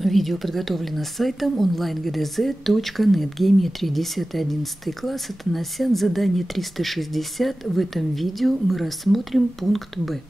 Видео подготовлено сайтом onlinegdz.net. Геометрия 10-11 класс. Атанасян. Задание 360. В этом видео мы рассмотрим пункт Б.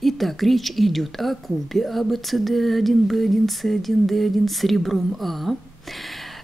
Итак, речь идет о кубе ABCD1, B1, C1, D1 с ребром А.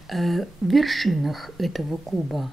Э, в вершинах этого куба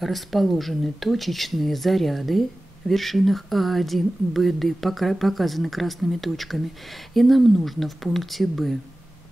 расположены точечные заряды в вершинах А1, БД показаны красными точками. И нам нужно в пункте Б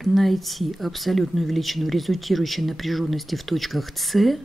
найти абсолютную величину результирующей напряженности в точках С,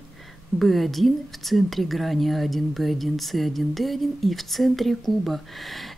B1 в центре грани А1, B1, C1, D1 и в центре куба.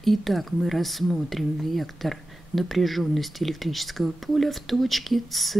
Итак, мы рассмотрим вектор напряженности электрического поля в точке С.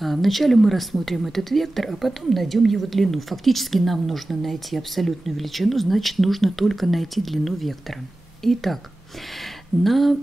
А, вначале мы рассмотрим этот вектор, а потом найдем его длину. Фактически нам нужно найти абсолютную величину, значит, нужно только найти длину вектора. Итак, на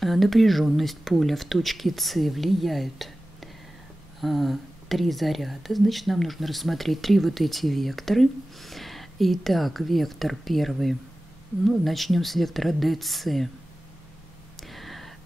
напряженность поля в точке С влияют а, три заряда. Значит, нам нужно рассмотреть три вот эти векторы. Итак, вектор первый. Ну, начнем с вектора DC.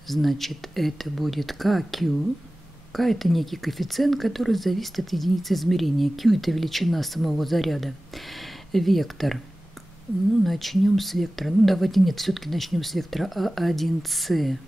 Значит, это будет KQ. K – это некий коэффициент, который зависит от единицы измерения. Q – это величина самого заряда. Вектор – ну, начнем с вектора. Ну, давайте нет, все-таки начнем с вектора А1С.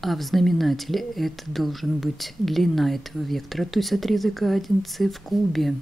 А в знаменателе это должен быть длина этого вектора, то есть отрезок А1С в кубе.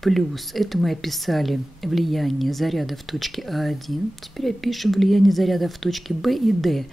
Плюс, это мы описали влияние заряда в точке А1. Теперь опишем влияние заряда в точке Б и Д.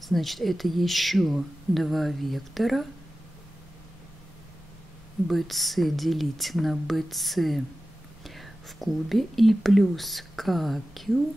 Значит, это еще два вектора. BC делить на BC в кубе и плюс KQ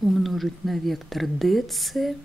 умножить на вектор DC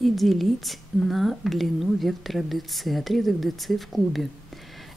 и делить на длину вектора DC, отрезок DC в кубе.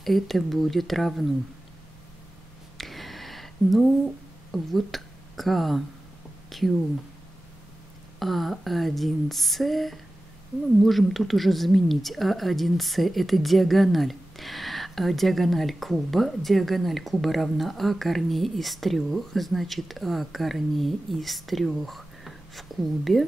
Это будет равно. Ну, вот K, Q, А1С, мы можем тут уже заменить. А1С – это диагональ. А диагональ куба. Диагональ куба равна А корней из трех. Значит, А корней из трех в кубе.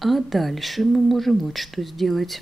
А дальше мы можем вот что сделать.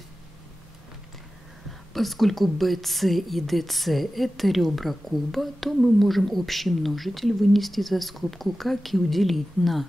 Поскольку BC и DC – это ребра куба, то мы можем общий множитель вынести за скобку, как и уделить на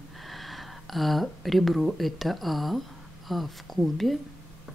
а, ребро – это А, А в кубе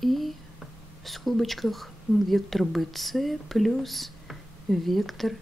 и в скобочках вектор BC плюс вектор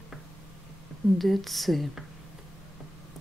DC.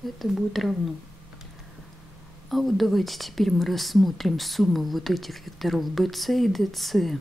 Это будет равно. А вот давайте теперь мы рассмотрим сумму вот этих векторов BC и DC.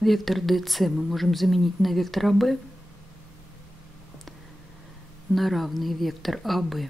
Вектор DC мы можем заменить на вектор AB, на равный вектор AB.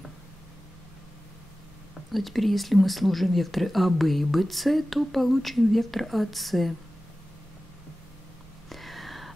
А теперь, если мы сложим векторы AB и BC, то получим вектор AC.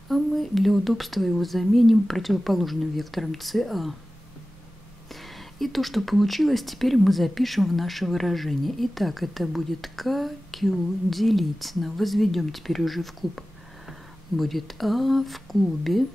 А мы для удобства его заменим противоположным вектором CA. И то, что получилось, теперь мы запишем в наше выражение. Итак, это будет KQ делить на, возведем теперь уже в куб, будет А в кубе.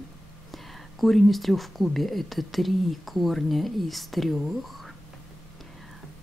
Корень из трех в кубе – это 3 корня из трех.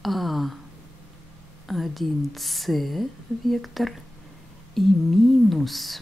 А 1С вектор и минус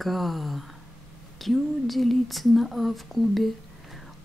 КQ делить на А в кубе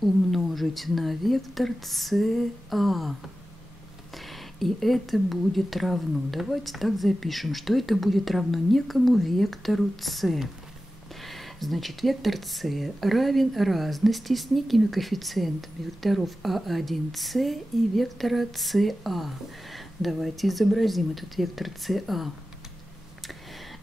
умножить на вектор CA. И это будет равно. Давайте так запишем, что это будет равно некому вектору c. Значит, вектор c равен разности с некими коэффициентами векторов А1С и вектора CA. Давайте изобразим этот вектор CA.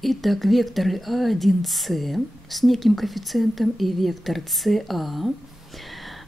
Итак, векторы А1С с неким коэффициентом и вектор CA,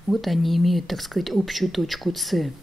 вот они имеют, так сказать, общую точку С.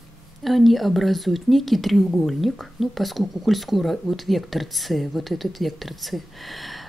Они образуют некий треугольник, ну, поскольку коль скоро вот вектор С, вот этот вектор С,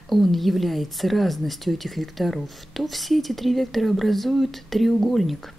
он является разностью этих векторов, то все эти три вектора образуют треугольник.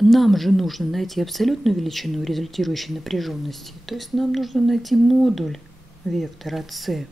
Нам же нужно найти абсолютную величину результирующей напряженности, то есть нам нужно найти модуль вектора С.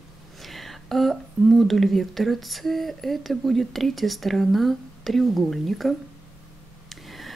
А модуль вектора С – это будет третья сторона треугольника.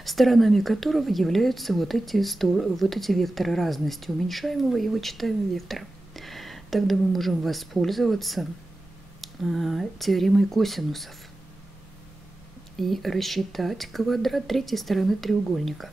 сторонами которого являются вот эти, вот эти векторы разности уменьшаемого и вычитаемого вектора. Тогда мы можем воспользоваться а, теоремой косинусов и рассчитать квадрат третьей стороны треугольника.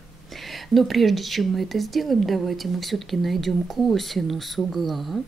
Но прежде чем мы это сделаем, давайте мы все-таки найдем косинус угла.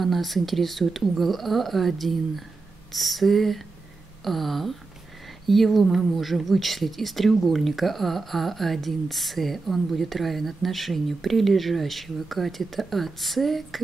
А нас интересует угол А1, СА. Его мы можем вычислить из треугольника АА1С. Он будет равен отношению прилежащего катета АС к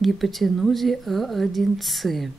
гипотенузе А1С.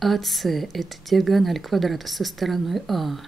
АС – это диагональ квадрата со стороной А,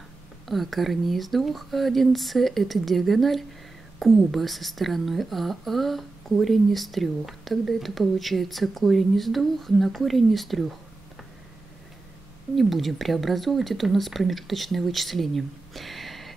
а корней из двух, А1С – это диагональ куба со стороной АА, корень из трех. Тогда это получается корень из двух на корень из трех. Не будем преобразовывать, это у нас промежуточное вычисление.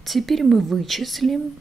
Теперь мы вычислим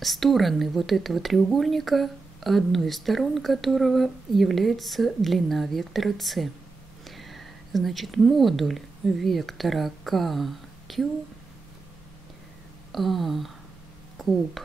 стороны вот этого треугольника, одной из сторон которого является длина вектора c. Значит, модуль вектора KQ А куб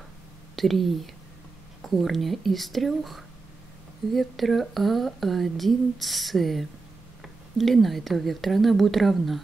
3 корня из трех вектора А1С. Длина этого вектора, она будет равна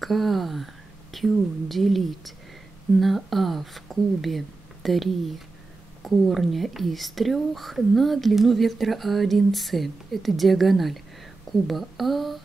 KQ делить на А в кубе 3 корня из трех на длину вектора А1С. Это диагональ куба А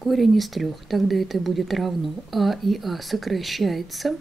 корень из трех. Тогда это будет равно А и А сокращается.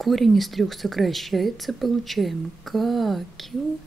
Корень из трех сокращается. Получаем КQ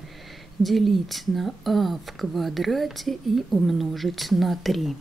делить на А в квадрате и умножить на 3.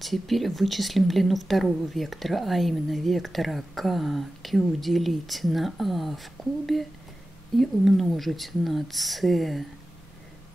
Теперь вычислим длину второго вектора, а именно вектора KQ делить на А в кубе и умножить на c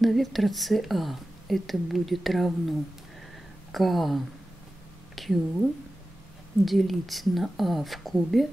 на вектор CA это будет равно KQ делить на А в кубе.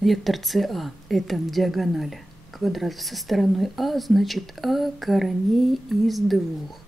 Вектор CA – это диагональ квадрата со стороной А, значит А корней из двух.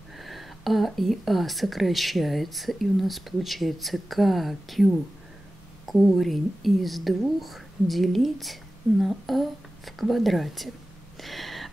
А и А сокращается, и у нас получается КQ корень из двух делить на А в квадрате.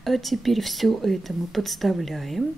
А теперь все это мы подставляем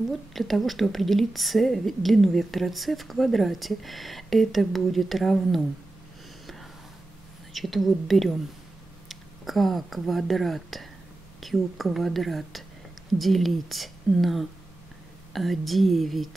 вот для того, чтобы определить c, длину вектора c в квадрате. Это будет равно. Значит, вот берем k квадрат q квадрат делить на 9а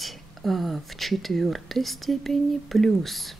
а в четвертой степени плюс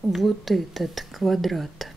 вот этот квадрат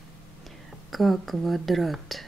k квадрат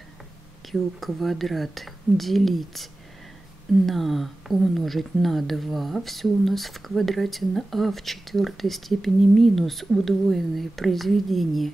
q квадрат делить на умножить на 2, все у нас в квадрате на а в четвертой степени минус удвоенное произведение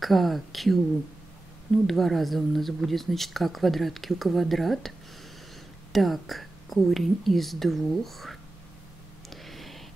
kq, ну два раза у нас будет, значит k квадрат q квадрат. Так, корень из двух.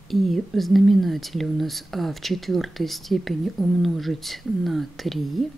И в знаменателе у нас а в четвертой степени умножить на 3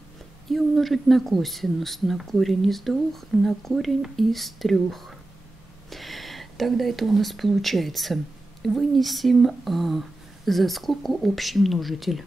и умножить на косинус на корень из двух на корень из трех. Тогда это у нас получается. Вынесем а, за скобку общий множитель.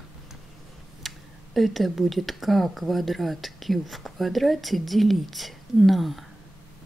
Это будет k квадрат q в квадрате делить на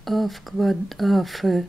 а в, квад... а в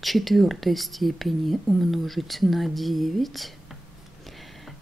четвертой степени умножить на 9.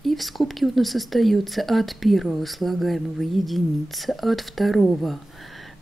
И в скобке у нас остается от первого слагаемого единица, от второго,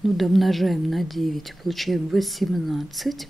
ну, домножаем на 9, получаем 18.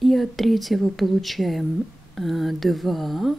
И от третьего получаем 2 э,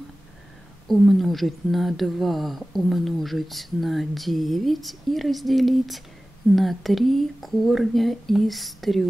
умножить на 2 умножить на 9 и разделить на 3 корня из 3.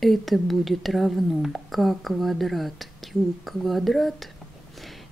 Это будет равно k квадрат q квадрат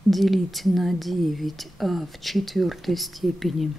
делить на 9а в четвертой степени.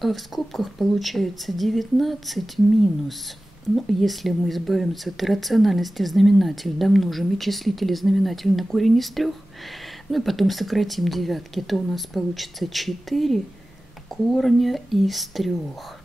А в скобках получается 19 минус ну, если мы избавимся от рациональности знаменатель, домножим и числитель и знаменатель на корень из трех, ну и потом сократим девятки, то у нас получится 4 корня из трех.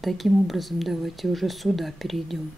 Таким образом, давайте уже сюда перейдем.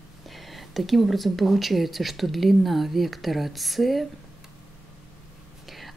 Таким образом, получается, что длина вектора c,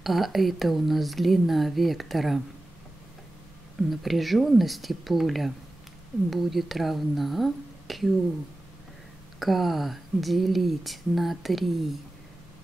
А это у нас длина вектора напряженности поля будет равна Q К делить на 3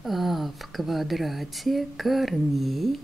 А в квадрате корней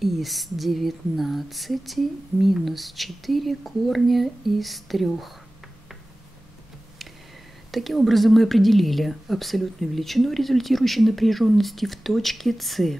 из 19 минус 4 корня из 3. Таким образом, мы определили абсолютную величину результирующей напряженности в точке С.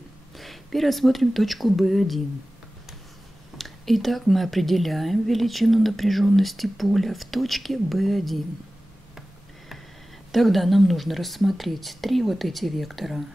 Теперь рассмотрим точку B1. Итак, мы определяем величину напряженности поля в точке B1. Тогда нам нужно рассмотреть три вот эти вектора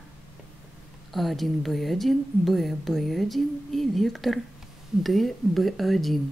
А1, B1, B, B1 и вектор D, B1.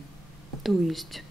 То есть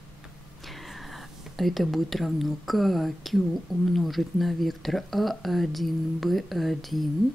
это будет равно KQ умножить на вектор А1, B1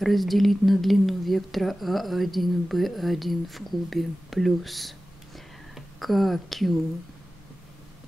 разделить на длину вектора А1, Б1 в кубе плюс КQ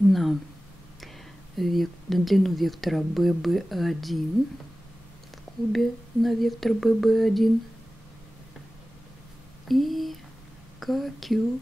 на, на длину вектора ББ1 в кубе на вектор ББ1 и КQ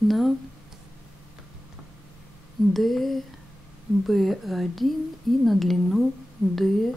на DB1 и на длину D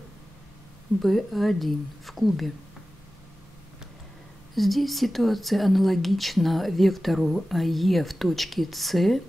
b1 в кубе. Здесь ситуация аналогична вектору e в точке c,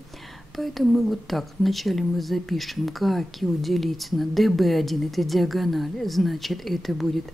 поэтому мы вот так. Вначале мы запишем kq делить на db1, это диагональ, значит это будет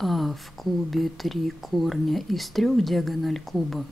а в кубе 3 корня из 3 диагональ куба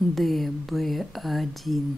db1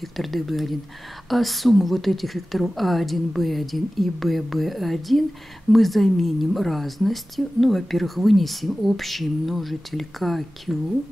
вектор db1. А сумму вот этих векторов a1, b1 и bb1 мы заменим разностью. Ну, во-первых, вынесем общий множитель kq.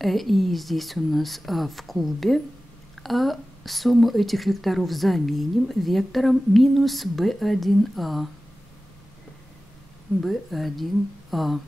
Э, и здесь у нас а в кубе. А сумму этих векторов заменим вектором минус b1a. b1a.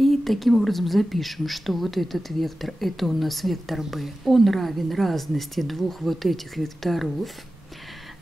И таким образом запишем, что вот этот вектор, это у нас вектор b, он равен разности двух вот этих векторов.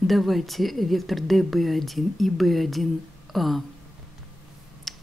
Давайте вектор db1 и b1a.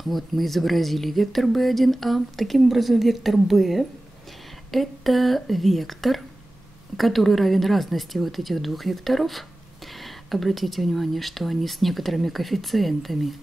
Вот мы изобразили вектор b1a. Таким образом, вектор b – это вектор, который равен разности вот этих двух векторов. Обратите внимание, что они с некоторыми коэффициентами –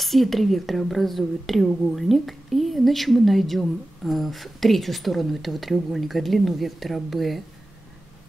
все три вектора образуют треугольник, и значит мы найдем э, в третью сторону этого треугольника длину вектора b,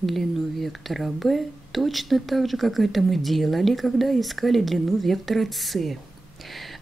длину вектора b, точно так же, как это мы делали, когда искали длину вектора c.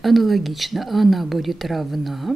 Аналогично она будет равна,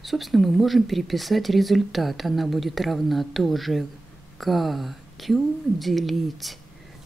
собственно, мы можем переписать результат. Она будет равна тоже kq делить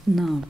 на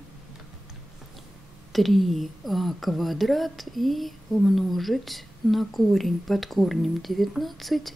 3а квадрат и умножить на корень под корнем 19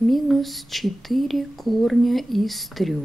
минус 4 корня из 3.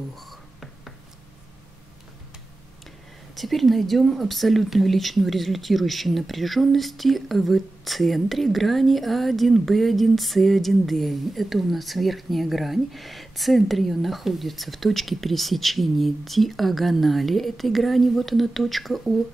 Теперь найдем абсолютную величину результирующей напряженности в центре грани А1, Б1, С1, Д1. Это у нас верхняя грань. Центр ее находится в точке пересечения диагонали этой грани. Вот она точка О.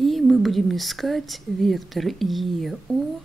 И мы будем искать вектор ЕО,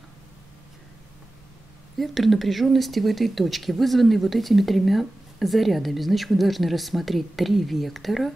вектор напряженности в этой точке, вызванный вот этими тремя зарядами. Значит, мы должны рассмотреть три вектора,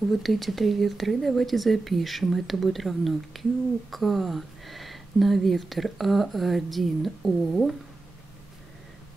вот эти три вектора, и давайте запишем. Это будет равно QK на вектор А1О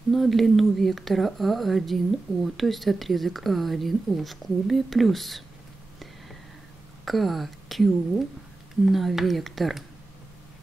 на длину вектора А1О, то есть отрезок А1О в кубе, плюс KQ на вектор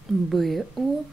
BO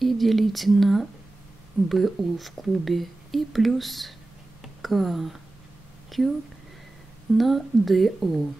и делить на BO в кубе и плюс KQ на DO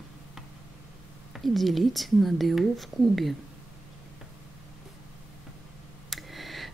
и делить на DO в кубе.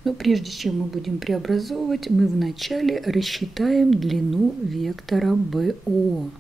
Но прежде чем мы будем преобразовывать, мы вначале рассчитаем длину вектора BO.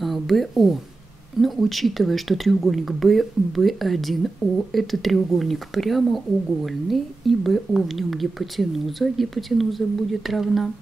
БО. Ну, учитывая, что треугольник ББ1О – это треугольник прямоугольный, и БО в нем гипотенуза, гипотенуза будет равна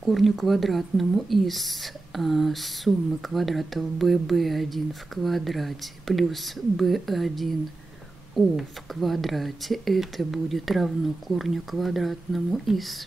корню квадратному из а, суммы квадратов bb1 в квадрате плюс b1 о в квадрате, это будет равно корню квадратному из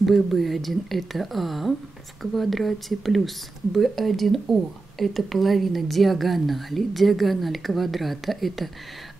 bb1 это а в квадрате плюс b1о это половина диагонали. Диагональ квадрата это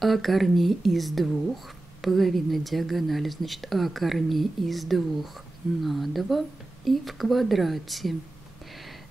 а корней из двух. Половина диагонали, значит, а корней из двух на 2 и в квадрате.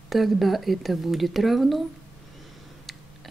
Тогда это будет равно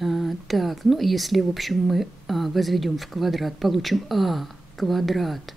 а, так, ну, если, в общем, мы а, возведем в квадрат, получим а квадрат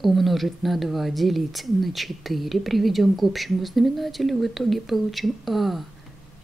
умножить на 2 делить на 4, приведем к общему знаменателю, в итоге получим а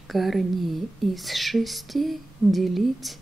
корней из 6 делить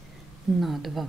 на 2.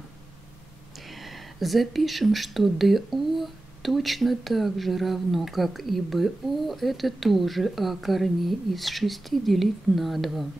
Запишем, что ДО точно так же равно, как и БО, это тоже А корней из 6 делить на 2.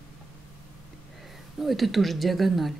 Ну, это тоже диагональ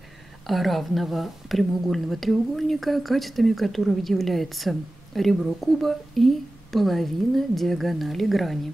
А равного прямоугольного треугольника, катетами которого является ребро куба и половина диагонали грани.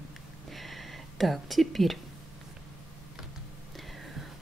Так, теперь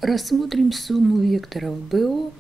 рассмотрим сумму векторов БО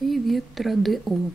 и вектора ДО.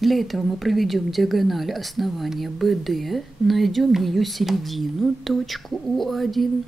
Для этого мы проведем диагональ основания BD, найдем ее середину, точку О1,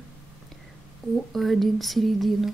О1 середину,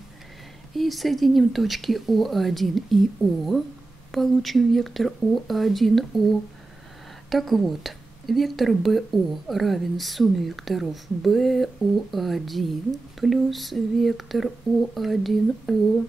и соединим точки О1 и О, получим вектор О1О. Так вот, Вектор BO равен сумме векторов BO1 плюс вектор O1O,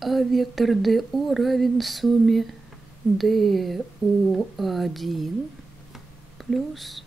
а вектор DO равен сумме DO1 плюс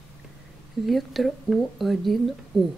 вектор O1O.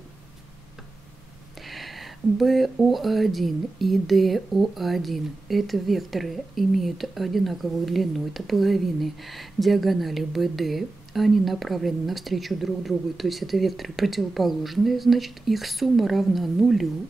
BO1 и DO1 это векторы имеют одинаковую длину, это половины диагонали BD, они направлены навстречу друг другу, то есть это векторы противоположные, значит их сумма равна нулю,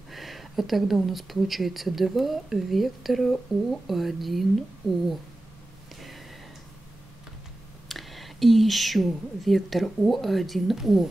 а тогда у нас получается два вектора О1О. И еще вектор О1О,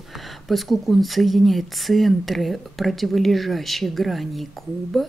поскольку он соединяет центры противолежащих граней куба,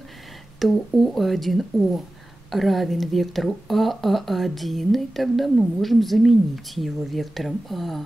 то О1О равен вектору АА1, и тогда мы можем заменить его вектором А.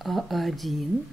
А1,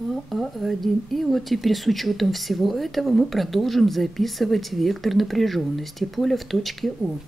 АА1. И вот теперь с учетом всего этого мы продолжим записывать вектор напряженности поля в точке О.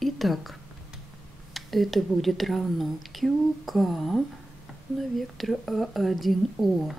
Итак, это будет равно QK на вектор А1О.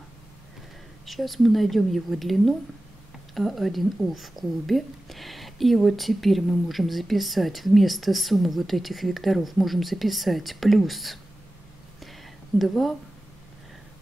Сейчас мы найдем его длину А1О в кубе. И вот теперь мы можем записать вместо суммы вот этих векторов, можем записать плюс 2,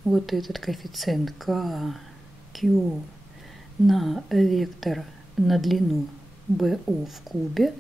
вот этот коэффициент К, на вектор на длину BO в кубе.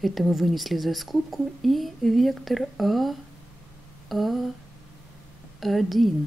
Это мы вынесли за скобку. И вектор А, А1.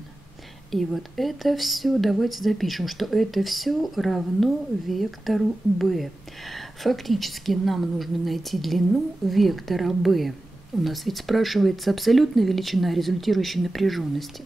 И вот это все, давайте запишем, что это все равно вектору b. Фактически нам нужно найти длину вектора b. У нас ведь спрашивается абсолютная величина результирующей напряженности.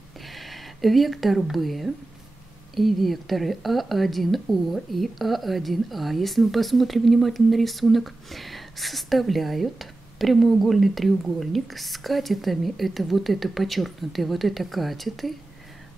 Вектор b и векторы А1О и А1А, если мы посмотрим внимательно на рисунок, составляют прямоугольный треугольник с катетами, это вот это подчеркнутые, вот это катеты –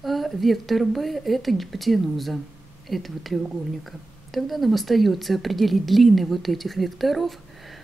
а вектор b – это гипотенуза этого треугольника. Тогда нам остается определить длины вот этих векторов,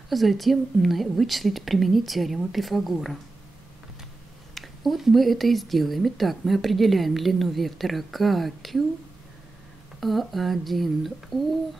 а затем вычислить, применить теорему Пифагора. Вот мы это и сделаем. Итак, мы определяем длину вектора KQ, А1О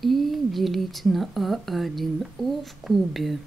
и делить на А1О в кубе.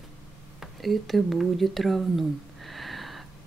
Это будет равно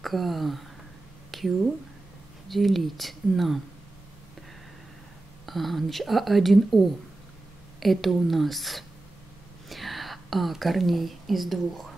К Q делить на А1О. Это у нас А корней из двух.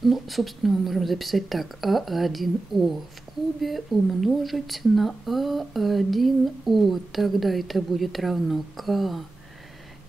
Ну, собственно, мы можем записать так. А1О в кубе умножить на А1О. Тогда это будет равно К.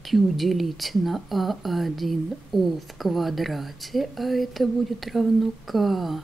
Q делить на а1о в квадрате, а это будет равно k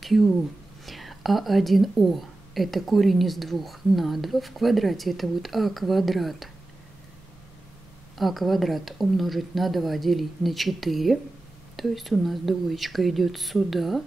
q. А1о это корень из двух на 2 в квадрате, это будет а квадрат. А квадрат умножить на 2 делить на 4, то есть у нас двоечка идет сюда,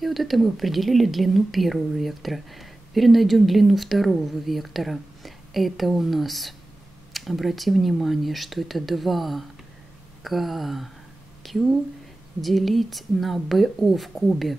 и вот это мы определили длину первого вектора. Теперь найдем длину второго вектора. Это у нас, обрати внимание, что это 2 q делить на BO в кубе.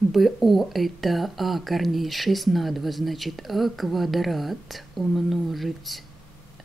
BO это а корней 6 на 2, значит а квадрат умножить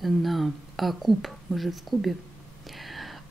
на а куб, мы же в кубе.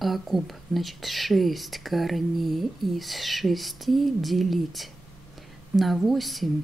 А куб, значит 6 корней из 6 делить на 8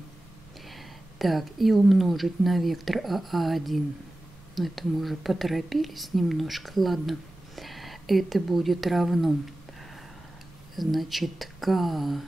так, и умножить на вектор АА1. Ну, это мы уже поторопились немножко. Ладно. Это будет равно, значит, К,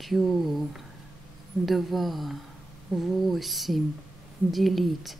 Q, 2, 8 делить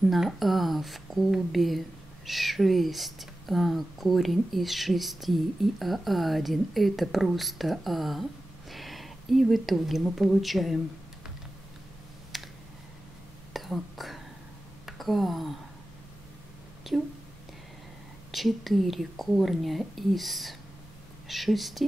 на А в кубе 6 а корень из 6 и АА1 это просто А. И в итоге мы получаем так, К, Q, 4 корня из 6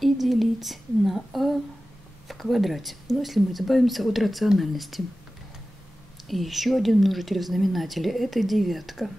и делить на А в квадрате. Но если мы избавимся от рациональности. И еще один множитель в знаменателе – это девятка.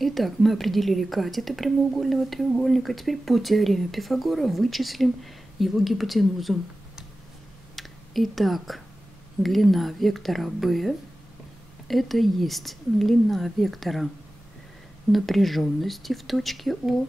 Итак, мы определили катеты прямоугольного треугольника. Теперь по теореме Пифагора вычислим его гипотенузу. Итак, длина вектора B – это есть длина вектора напряженности в точке О.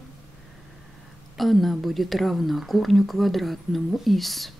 Она будет равна корню квадратному из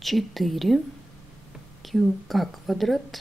4 q к квадрат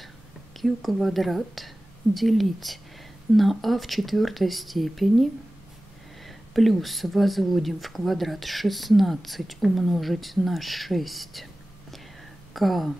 q квадрат делить на а в четвертой степени – плюс возводим в квадрат 16 умножить на 6 к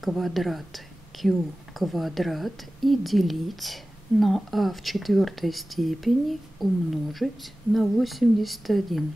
квадрат q квадрат и делить на а в четвертой степени умножить на 81.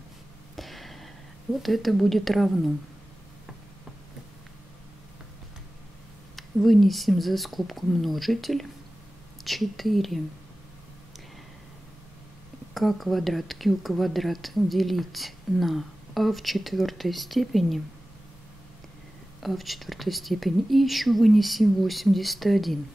Вот это будет равно. Вынесем за скобку множитель. 4 k квадрат q квадрат делить на а в четвертой степени, а в четвертой степени, и еще вынесем 81.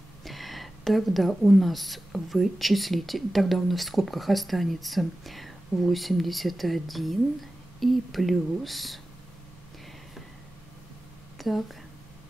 Тогда у нас вычислите, тогда у нас в скобках останется 81 и плюс так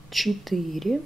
4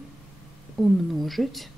умножить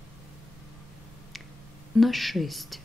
на 6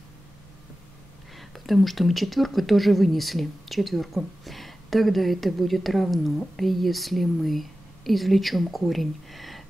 потому что мы четверку тоже вынесли, четверку. Тогда это будет равно, если мы извлечем корень,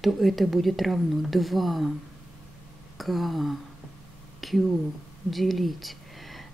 то это будет равно 2 к q делить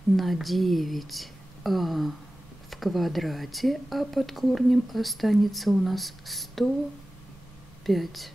на 9 а в квадрате, а под корнем останется у нас 105.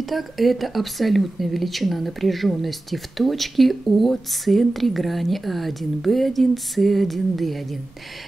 Итак, это абсолютная величина напряженности в точке о центре грани А1, Б1, С1, Д1.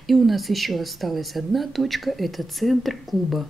И у нас еще осталась одна точка, это центр куба.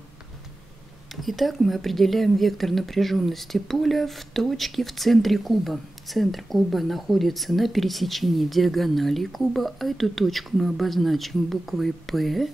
Итак, мы определяем вектор напряженности поля в точке в центре куба. Центр куба находится на пересечении диагонали куба, а эту точку мы обозначим буквой П.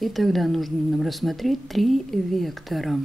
И тогда нужно нам рассмотреть три вектора.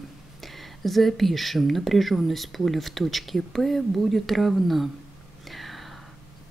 Запишем, напряженность поля в точке P будет равна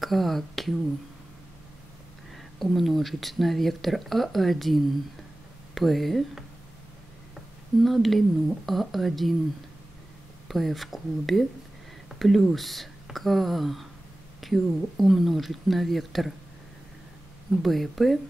KQ умножить на вектор А1P на длину А1P в кубе плюс KQ умножить на вектор BP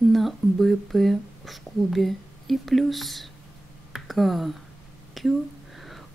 на BP в кубе и плюс КQ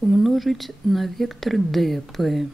умножить на вектор dp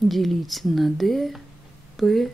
делить на dp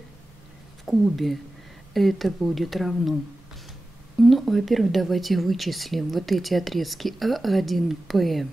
в кубе. это будет равно. Ну, во-первых, давайте вычислим вот эти отрезки А1П,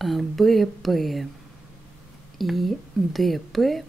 БП и ДП.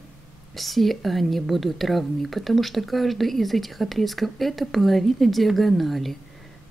Все они будут равны, потому что каждый из этих отрезков – это половина диагонали.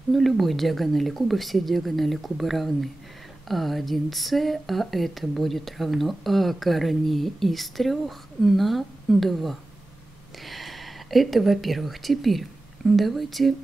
Ну, любой диагонали куба, все диагонали куба равны. А1С, а это будет равно А корней из 3 на 2. Это, во-первых. Теперь давайте...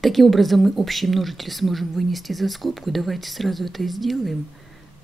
Таким образом мы общий множитель сможем вынести за скобку. Давайте сразу это сделаем.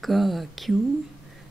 КQ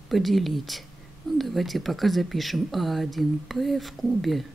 поделить. Ну, давайте пока запишем А1П в кубе.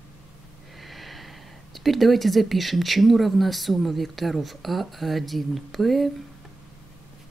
Теперь давайте запишем, чему равна сумма векторов А1П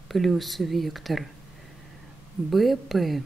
плюс вектор БП,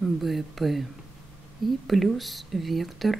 БП и плюс вектор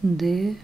ДП.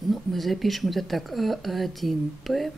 Ну, мы запишем это так. А1П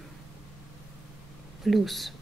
плюс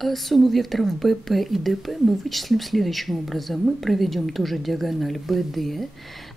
а сумму векторов BP и DP мы вычислим следующим образом. Мы проведем тоже диагональ BD,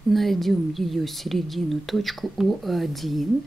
найдем ее середину, точку O1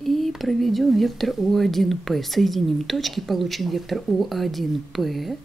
и проведем вектор O1P. Соединим точки, получим вектор O1P.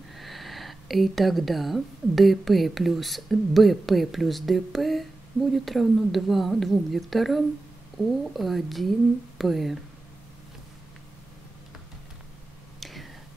И тогда dp плюс bp плюс dp будет равно 2, двум векторам O1P.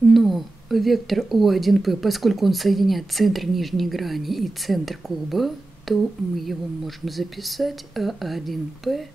Но вектор O1P, поскольку он соединяет центр нижней грани и центр куба, то мы его можем записать А1P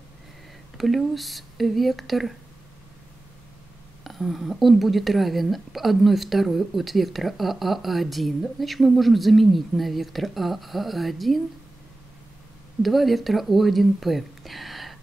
плюс вектор он будет равен 1 второй от вектора АА1. Значит, мы можем заменить на вектор АА1 два вектора О1П.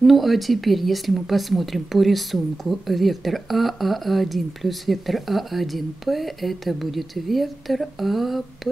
Ну а теперь, если мы посмотрим по рисунку, вектор АА1 плюс вектор А1П, это будет вектор АП.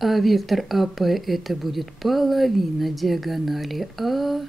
А вектор АП это будет половина диагонали АС1.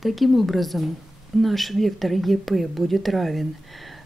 Таким образом, наш вектор ЕП будет равен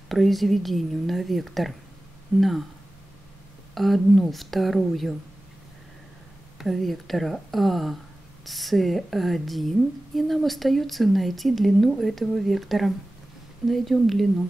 произведению на вектор на одну вторую вектора АС1, и нам остается найти длину этого вектора. Найдем длину.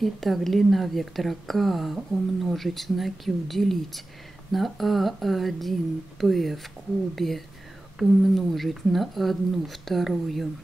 Итак, длина вектора К умножить на Q делить на А1П в кубе умножить на одну вторую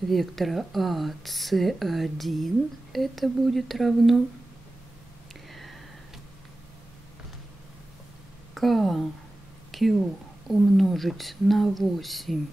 вектора АС1, это будет равно К Q умножить на 8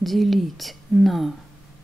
делить на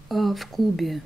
А в кубе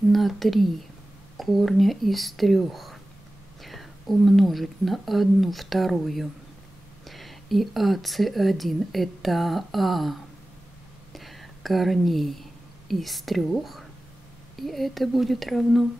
на 3 корня из 3 умножить на 1 вторую. И АС1 это А корней из 3. И это будет равно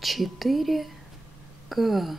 4 К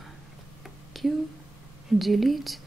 Делить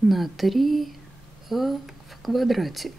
на 3а в квадрате.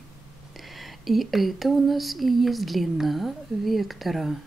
И это у нас и есть длина вектора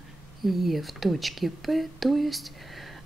E в точке P, то есть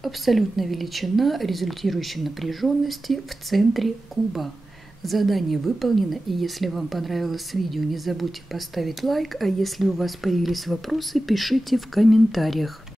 абсолютная величина результирующей напряженности в центре куба. Задание выполнено, и если вам понравилось видео, не забудьте поставить лайк, а если у вас появились вопросы, пишите в комментариях.